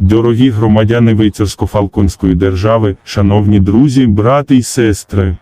Дорогі громадяни Вейцерсько-Фалконської держави, шановні друзі, брати й сестри.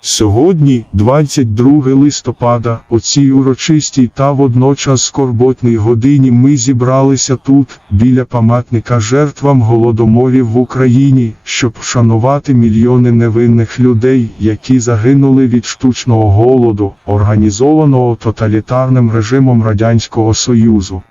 Сьогодні, 22 листопада, о цій урочистій та водночас скорботній годині ми зібралися тут, біля пам'ятника жертвам голодоморів в Україні, щоб вшанувати мільйони невинних людей, які загинули від штучного голоду, організованого тоталітарним режимом Радянського Союзу.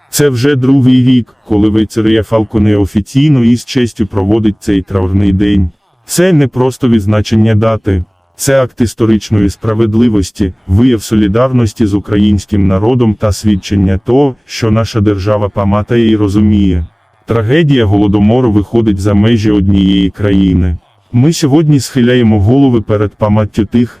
Це вже другий рік, коли Вейцерія Фалконе офіційно і з честю проводить цей траурний день. Це не просто відзначення дати. Це акт історичної справедливості, вияв солідарності з українським народом та свідчення того, що наша держава пам'ятає і розуміє. Трагедія голодомору виходить за межі однієї країни. Ми сьогодні схиляємо голови перед пам'яттю тих,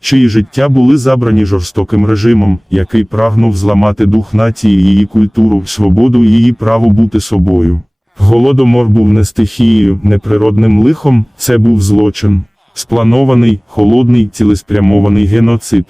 чиї життя були забрані жорстоким режимом, який прагнув зламати дух нації, її культуру, свободу і її право бути собою. Голодомор був не стихією, не природним лихом, це був злочин. Спланований, холодний, цілеспрямований геноцид.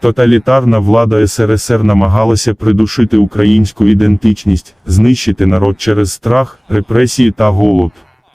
Тоталітарна влада СРСР намагалася придушити українську ідентичність, знищити народ через страх, репресії та голод.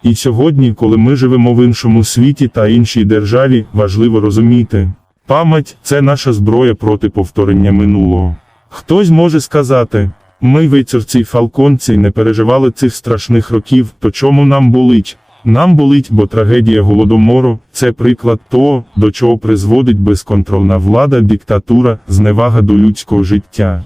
І сьогодні, коли ми живемо в іншому світі та іншій державі, важливо розуміти. Пам'ять це наша зброя проти повторення минулого. Хтось може сказати, ми вицерці фалконці не переживали цих страшних років, то чому нам болить? Нам болить, бо трагедія голодомору це приклад того, до чого призводить безконтрольна влада, диктатура, зневага до людського життя.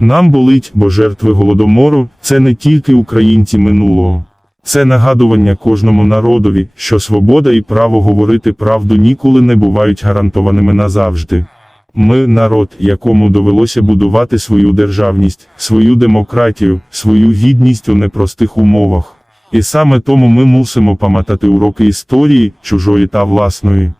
Нам болить, бо жертви голодомору це не тільки українці минулого. Це нагадування кожному народові, що свобода і право говорити правду ніколи не бувають гарантованими назавжди. Ми народ, якому довелося будувати свою державність, свою демократію, свою гідність у непростих умовах. І саме тому ми мусимо пам'ятати уроки історії, чужої та власної.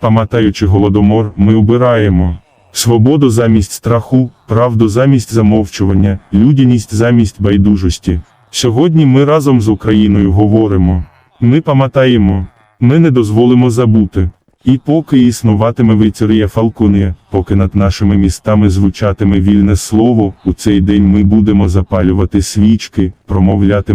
Пам'ятаючи голодомор, ми обираємо свободу замість страху, правду замість замовчування, людяність замість байдужості. Сьогодні ми разом з Україною говоримо. Ми пам'ятаємо, ми не дозволимо забути. І поки існуватиме Вейцерія Фалконія, поки над нашими містами звучатиме вільне слово, у цей день ми будемо запалювати свічки, промовляти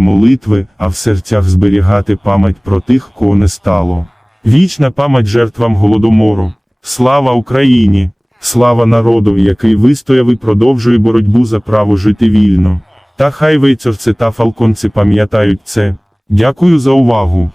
молитви, а в серцях зберігати пам'ять про тих, кого не стало. Вічна пам'ять жертвам голодомору. Слава Україні! Слава народу, який вистояв і продовжує боротьбу за право жити вільно. Та хай вейцерці та фалконці пам'ятають це. Дякую за увагу.